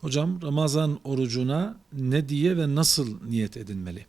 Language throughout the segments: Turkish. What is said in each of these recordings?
Hocam Ramazan orucuna ne diye ve nasıl niyet edilmeli?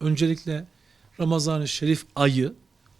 Öncelikle Ramazan-ı Şerif ayı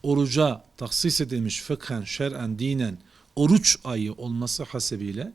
oruca taksis edilmiş fıkhen, şer'en, dinen oruç ayı olması hasebiyle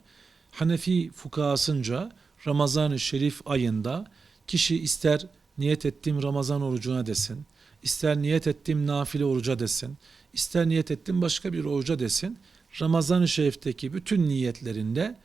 Hanefi fukahasınca Ramazan-ı Şerif ayında kişi ister niyet ettiğim Ramazan orucuna desin, ister niyet ettiğim nafile oruca desin, ister niyet ettiğim başka bir oruca desin. Ramazan-ı Şerif'teki bütün niyetlerinde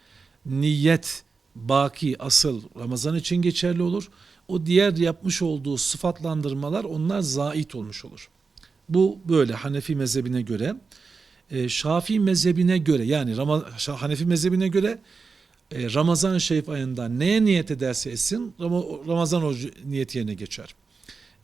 niyet baki asıl Ramazan için geçerli olur. O diğer yapmış olduğu sıfatlandırmalar onlar zait olmuş olur. Bu böyle Hanefi mezhebine göre. E, Şafii mezhebine göre yani Rama, Şa- Hanefi mezhebine göre e, Ramazan-ı Şerif ayında neye niyet ederse etsin Rama- Ramazan orucu niyeti yerine geçer.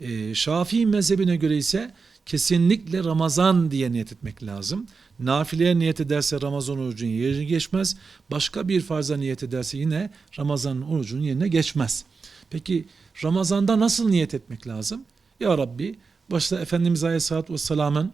E, Şafii mezhebine göre ise kesinlikle Ramazan diye niyet etmek lazım. Nafileye niyet ederse Ramazan orucunun yerine geçmez. Başka bir farza niyet ederse yine Ramazan orucunun yerine geçmez. Peki Ramazan'da nasıl niyet etmek lazım? Ya Rabbi başta Efendimiz Aleyhisselatü Vesselam'ın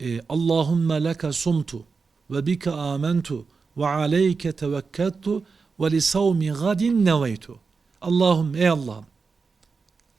e, Allahümme leke sumtu ve bike amentu ve aleyke tevekkeltu ve li savmi gadin neveytu. Allahum ey Allah'ım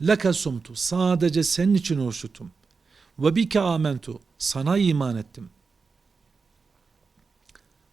leke sumtu sadece senin için oruç tuttum. Ve bike amentu sana iman ettim.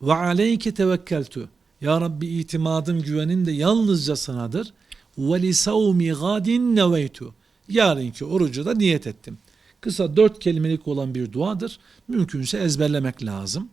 Ve aleyke tevekkeltu ya Rabbi itimadım güvenim de yalnızca sanadır. Ve li savmi gadin neveytu yarınki orucu da niyet ettim. Kısa dört kelimelik olan bir duadır. Mümkünse ezberlemek lazım.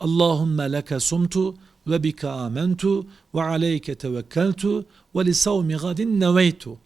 Allahümme leke sumtu ve bike amentu ve aleyke tevekkeltu ve li savmi gadin neveytu.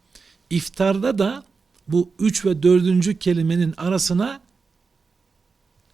İftarda da bu üç ve dördüncü kelimenin arasına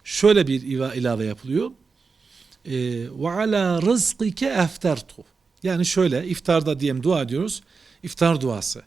şöyle bir ilave yapılıyor. Ee, Ve ala rızkike eftertu. Yani şöyle iftarda diyelim dua ediyoruz. İftar duası.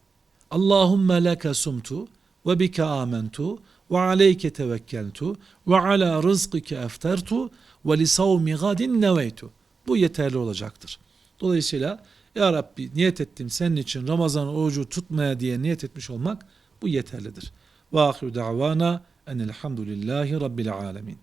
Allahümme leke sumtu ve bike amentu ve aleyke tevekkeltu ve ala rızkike eftertu ve li savmi gadin neveytu. Bu yeterli olacaktır. Dolayısıyla ya Rabbi niyet ettim senin için Ramazan orucu tutmaya diye niyet etmiş olmak bu yeterlidir. Ve ahiru da'vana enelhamdülillahi rabbil alemin.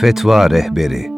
Fetva Rehberi